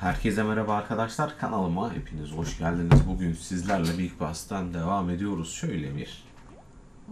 Herkese merhaba arkadaşlar. Kanalıma hepiniz hoş geldiniz. Bugün sizlerle Big Boss'tan devam ediyoruz. Şöyle bir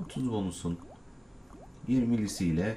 30 bonusun 20'lisiyle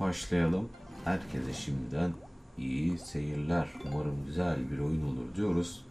başlayalım. Herkese şimdiden iyi seyirler. Umarım güzel bir oyun olur diyoruz.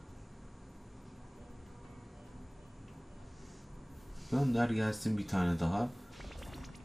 Gönder gelsin bir tane daha.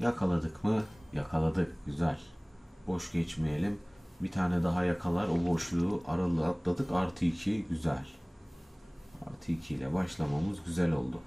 Yakaladık mı? Yakaladık. Güzel. Boş geçmeyelim. Bir tane daha yakalar. O boşluğu aralığı atladık. Artı 2 güzel. Artı 2 ile başlamamız güzel oldu.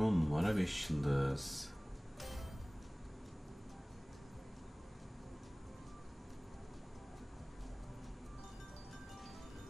On numara 5 yıldız.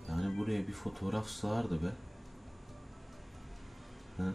Yani buraya bir fotoğraf sığardı be. Hı?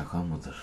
Şaka mıdır?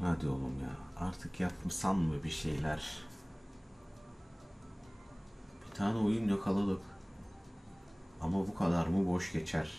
Hadi oğlum ya. Artık yapmışsan mı bir şeyler? Bir tane oyun yakaladık. Ama bu kadar mı boş geçer?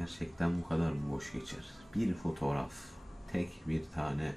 Gerçekten bu kadar mı boş geçer? Bir fotoğraf, tek bir tane.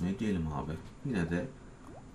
Ne diyelim abi? Yine de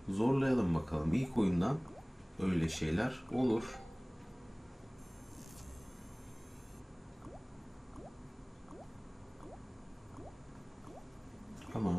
zorlayalım bakalım. İlk oyundan öyle şeyler olur. Ama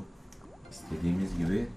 istediğimiz gibi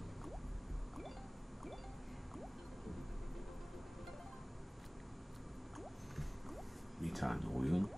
bir tane oyun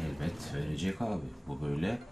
elbet verecek abi. Bu böyle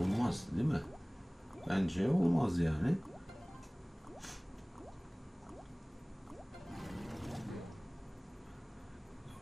olmaz değil mi? Bence olmaz yani.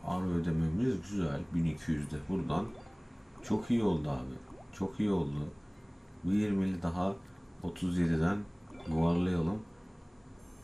Ara ödememiz güzel. 1200'de buradan çok iyi oldu abi. Çok iyi oldu. Bir 20'li daha 37'den yuvarlayalım.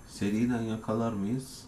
Seriden yakalar mıyız?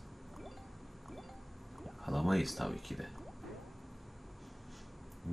Yakalamayız tabii ki de.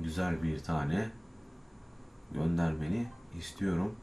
Güzel bir tane göndermeni istiyorum.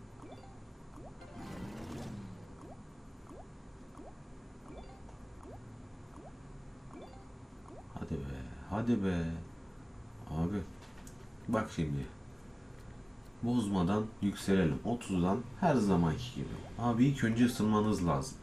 Hadi be, hadi be. Abi, bak şimdi. Bozmadan yükselelim. 30'dan her zamanki gibi. Abi ilk önce ısınmanız lazım.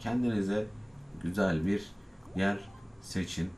Kendinize güzel bir yer seçin.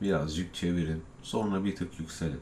Birazcık çevirin. Sonra bir tık yükselin.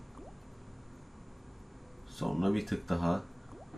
Sonra bir tık daha.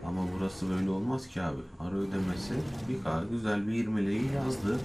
Ama burası böyle olmaz ki abi. Ara ödemesi bir kadar güzel bir 20'liği yazdı.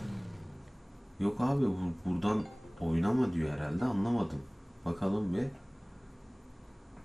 Yok abi bu, buradan oynama diyor herhalde anlamadım. Bakalım bir.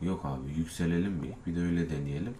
Yok abi yükselelim bir. Bir de öyle deneyelim.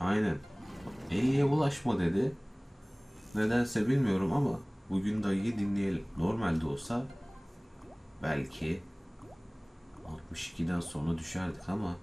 Aynen. E'ye bulaşma dedi. Nedense bilmiyorum ama bugün dayıyı dinleyelim. Normalde olsa belki 62'den sonra düşerdik ama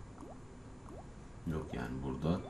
yok yani burada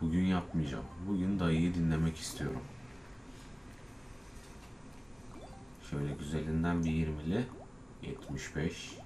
bugün yapmayacağım. Bugün dayıyı dinlemek istiyorum. Şöyle güzelinden bir 20'li 75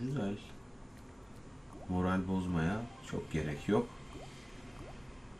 Güzel. Moral bozmaya çok gerek yok.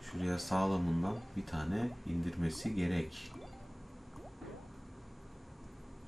Şuraya sağlamından bir tane indirmesi gerek.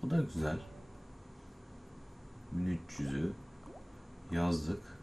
O da güzel. 1300'ü yazdık.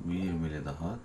Bir 20 daha.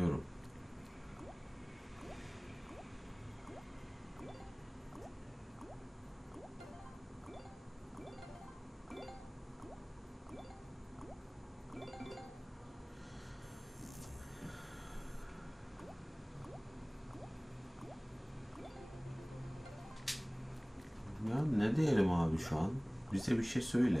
Ya ne diyelim abi şu an? Bize bir şey söyle.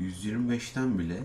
125'ten bile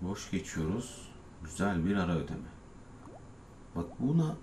boş geçiyoruz. Güzel bir ara ödeme. Bak buna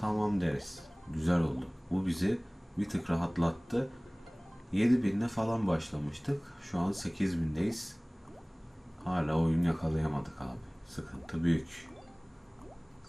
tamam deriz. Güzel oldu. Bu bizi bir tık rahatlattı. 7000'de falan başlamıştık. Şu an 8000'deyiz. Hala oyun yakalayamadık abi. Sıkıntı büyük.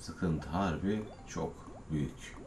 Sıkıntı harbi çok büyük.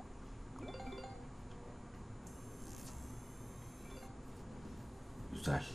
Güzel.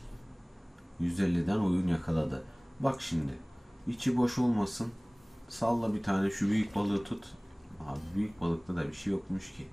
150'den oyun yakaladı. Bak şimdi. içi boş olmasın. Salla bir tane şu büyük balığı tut. Abi büyük balıkta da bir şey yokmuş ki.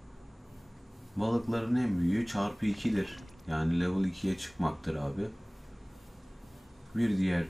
Balıkların en büyüğü çarpı 2'dir. Yani level 2'ye çıkmaktır abi. Bir diğer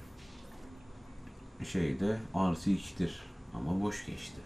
şey de artı 2'dir. Ama boş geçti.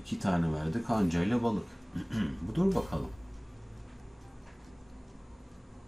İki tane verdik hancayla balık. Dur bakalım.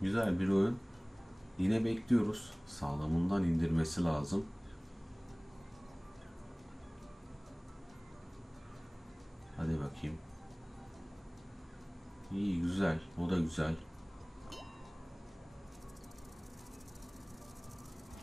Güzel bir oyun. Yine bekliyoruz. Sağlamından indirmesi lazım. Hadi bakayım. İyi güzel. O da güzel.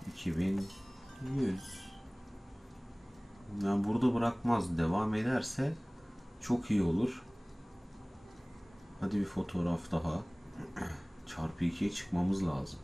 2100 yani burada bırakmaz. Devam ederse çok iyi olur. Hadi bir fotoğraf daha. Çarpı 2'ye çıkmamız lazım.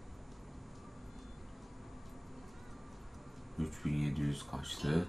3700 kaçtı?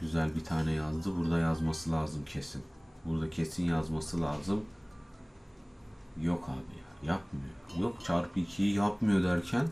Güzel bir tane yazdı. Burada yazması lazım kesin. Burada kesin yazması lazım. Yok abi ya. Yapmıyor. Yok çarpı 2'yi yapmıyor derken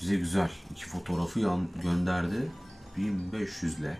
bize güzel iki fotoğrafı gönderdi. 1500 ile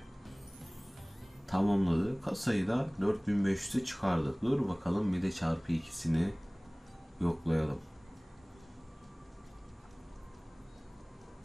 tamamladı. Kasayı da 4500'e çıkardı. Dur bakalım bir de çarpı ikisini yoklayalım.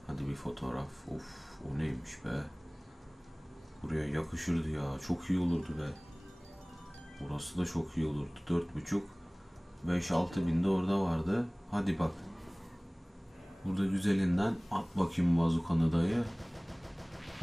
Hadi bir fotoğraf. Of o neymiş be. Buraya yakışırdı ya. Çok iyi olurdu be. Burası da çok iyi olurdu. 4.5 5-6 bin de orada vardı. Hadi bak. Burada güzelinden at bakayım bazukanı dayı.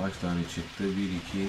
Kaç tane çıktı? 1, 2,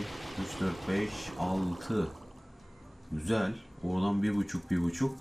3, 4, 5, 6. Güzel. Oradan 1.5, 1.5.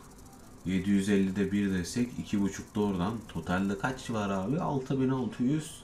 750'de 1 desek 2.5 da oradan. Totalde kaç var abi? 6600.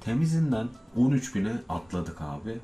Temizinden 13.000'e atladık abi.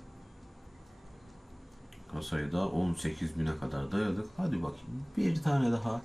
Kasayı da 18.000'e kadar dayadık. Hadi bakayım. Bir tane daha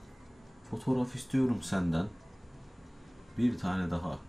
fotoğraf istiyorum senden. Bir tane daha.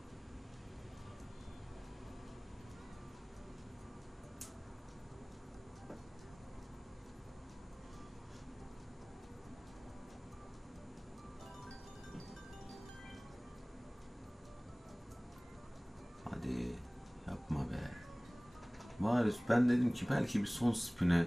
Bari ben dedim ki belki bir son spine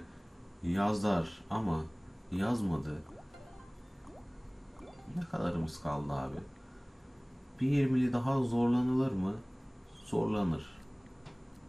yazar ama yazmadı. Ne kadarımız kaldı abi? Bir 20'li daha zorlanılır mı? Zorlanır.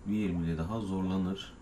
Bir 20'li daha zorlanır.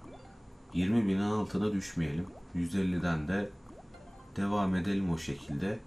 20 binin altına düşmeyelim. 150'den de devam edelim o şekilde.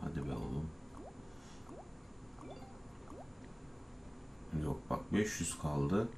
Hadi be oğlum. Yok bak 500 kaldı.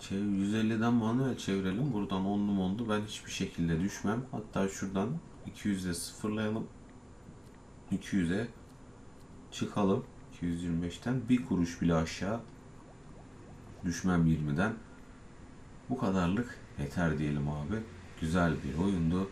Çev 150'den manuel çevirelim. Buradan onlu mondu ben hiçbir şekilde düşmem. Hatta şuradan 200'e sıfırlayalım. 200'e çıkalım. 225'ten bir kuruş bile aşağı düşmem 20'den. Bu kadarlık yeter diyelim abi. Güzel bir oyundu.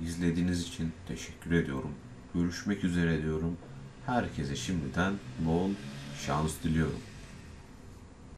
İzlediğiniz için teşekkür ediyorum. Görüşmek üzere diyorum. Herkese şimdiden bol şans diliyorum.